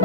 ถ้า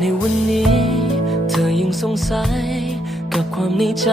ในวันนี้ เธอยังสงสัย กับความในใจ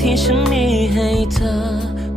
ที่ฉันมีให้เธอ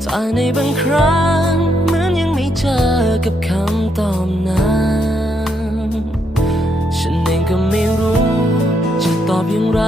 ถ้าในบางครั้งเหมือนยังไม่เจอกับคำตอบนั้นฉันเองก็ไม่รู้ จะตอบอย่างไร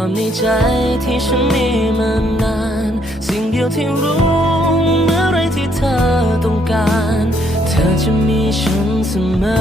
ความในใจที่ฉันมีมานาน สิ่งเดียวที่รู้เมื่อไรที่เธอต้องการ เธอจะมีฉันเสมอ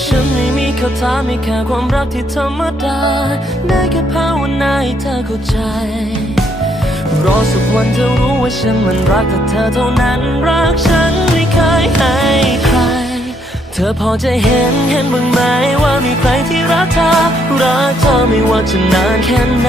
ฉันไม่มีคำถามไม่แค่ความรักที่ธรรมดา ได้แค่ภาวนาให้เธอเข้าใจรอสักวันเธอรู้ว่าฉันมันรักแต่เธอเท่านั้นรักฉันไม่เคยให้ เธอพอจะเห็นเห็นบ้างไหมว่ามีใครที่รักเธอ รักเธอไม่ว่าจะนานแค่ไหน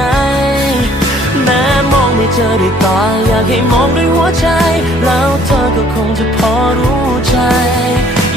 แม้มองไม่เจอด้วยตาอยากให้มองด้วยหัวใจ แล้วเธอก็คงจะพอรู้ใจ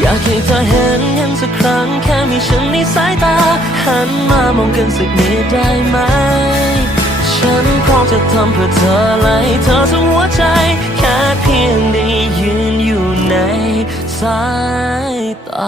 อยากให้เธอเห็นเห็นสักครั้งแค่มีฉันในสายตา หันมามองกันสักนิดได้ไหม ฉันคงจะทำเพื่อเธอและให้เธอทั้งหัวใจ แค่เพียงได้ยืนอยู่ในสาย ฉัน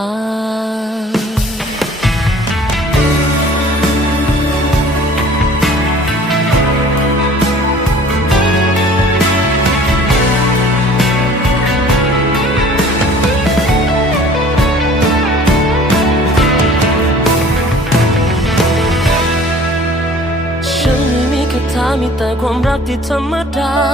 ไม่มีคาถามีแต่ความรักที่ธรรมดา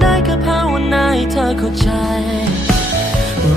ได้แค่ภาวนาให้เธอเข้าใจ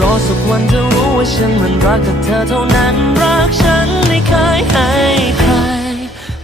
รอสักวันเธอรู้ว่าฉันมันรักแต่เธอเท่านั้นรักฉันไม่เคยให้ใคร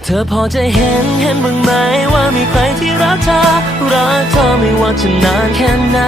เธอพอจะเห็นเห็นบ้างไหมว่ามีใครที่รักเธอรักเธอไม่ว่าจะนานแค่ไหน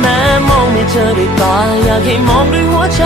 แม้มองไม่เจอด้วยตาอยากให้มองด้วยหัวใจ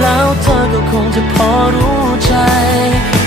แล้วเธอก็คงจะพอรู้ใจ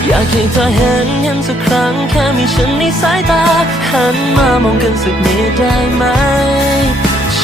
อยากให้เธอเห็นเห็นสักครั้งแค่มีฉันในสายตาหันมามองกันสักนิดได้ไหม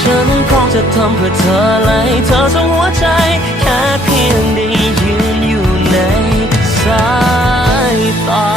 ฉันคงจะทำเพื่อเธอและให้เธอทั้งหัวใจ แค่เพียงได้ยืนอยู่ในสายตา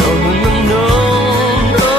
No, no, no, no,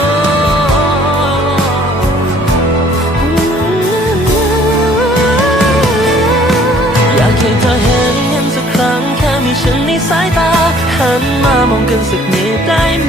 อยากให้เธอเห็นเห็นสักครั้ง แค่มีฉันในสายตา หันมามองกันสักนิดได้ไหม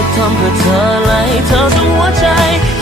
จะทำเพื่อเธอและให้เธอทั้งหัวใจ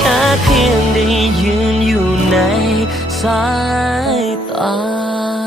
แค่เพียงได้ยืนอยู่ในสายตา